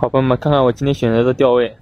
好，朋友们，看看我今天选择的钓位，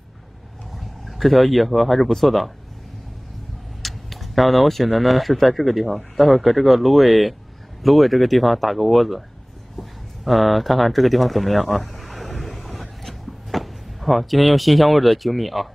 这条野河还是不错的。然后呢，我选择呢是在这个地方，待会儿搁这个芦苇，芦苇这个地方打个窝子，嗯，看看这个地方怎么样啊？好，今天用新香味的九米啊，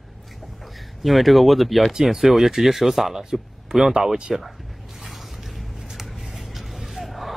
因为这个窝子比较近，所以我就直接手撒了，就不用打窝器了，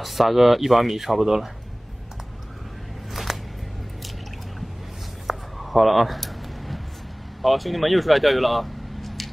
撒个一把米差不多了。好了啊，好，兄弟们又出来钓鱼了啊！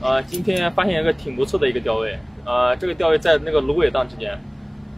呃，今天发现一个挺不错的一个钓位，呃，这个钓位在那个芦苇荡之间，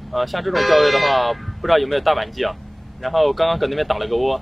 呃，像这种钓位的话，不知道有没有大板鲫啊？然后刚刚搁那边打了个窝，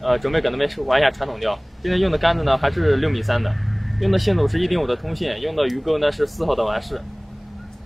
呃，准备搁那边玩一下传统钓。今天用的杆子呢还是六米三的，用的线组是一点五的通线，用的鱼钩呢是四号的完事，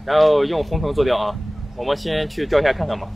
然后用红绳做钓啊。我们先去钓一下看看吧。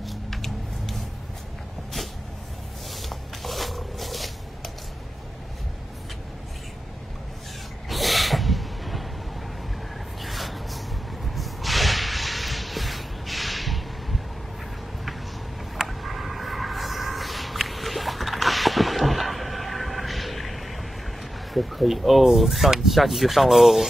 这可以哦，上下继续上喽，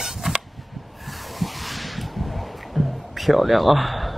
漂亮啊！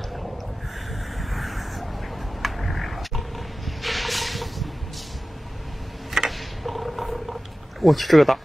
我去，这个大，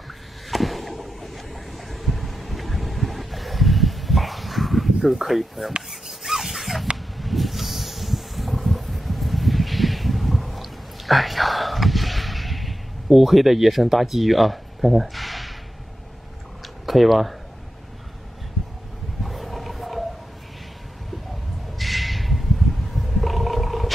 这个可以，朋友们。哎呀，乌黑的野生大鲫鱼啊！看看，可以吧？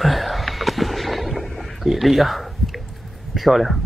哎呀，给力啊！漂亮，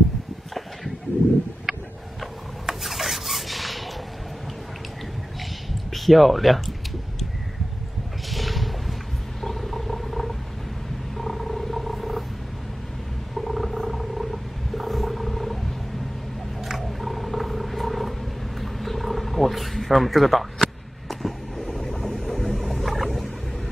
漂亮。我去，朋友们，这个大！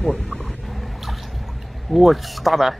我，我去，大白！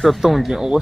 这动静，我，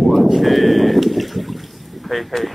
我去，可以可以，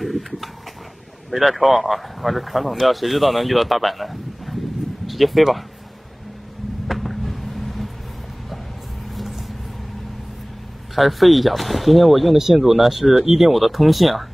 没带抄网啊！玩这传统钓，谁知道能遇到大板呢？直接飞吧！还是飞一下吧。今天我用的线组呢是一点五的通线啊，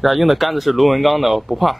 然后用的杆子是螺纹钢的，不怕。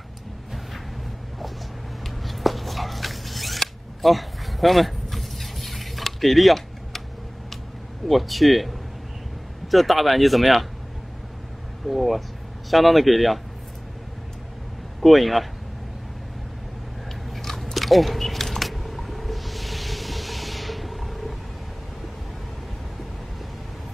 好，朋友们，给力啊！我去，这大板鲫怎么样？我相当的给力啊，过瘾啊！哦。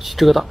去，这个大！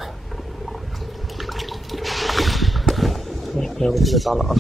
哎，我这个大了啊！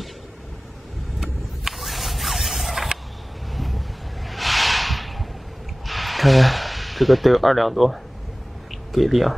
看看，这个得有二两多，给力啊！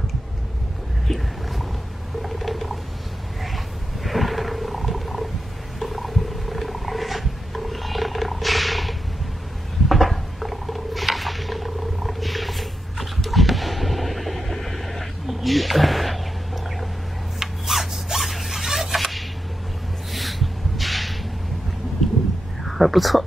还不错。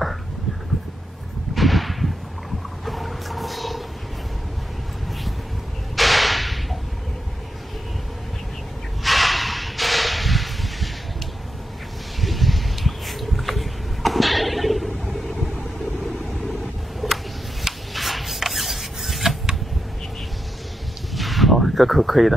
好，这可可以的。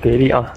给力啊！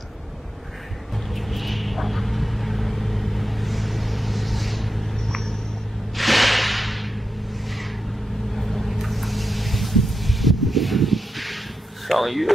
上鱼，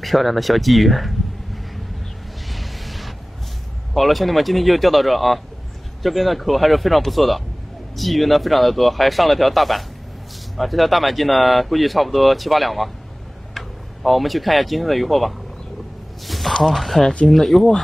漂亮的小鲫鱼。好了，兄弟们，今天就钓到这啊。这边的口还是非常不错的，鲫鱼呢非常的多，还上了条大板。啊，这条大板鲫呢，估计差不多七八两吧。好，我们去看一下今天的鱼货吧。好，看一下今天的鱼货。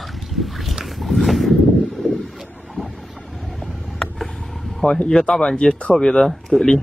好，一个大板鲫特别的给力，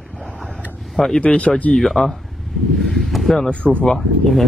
啊，一堆小鲫鱼啊，非常的舒服啊，今天。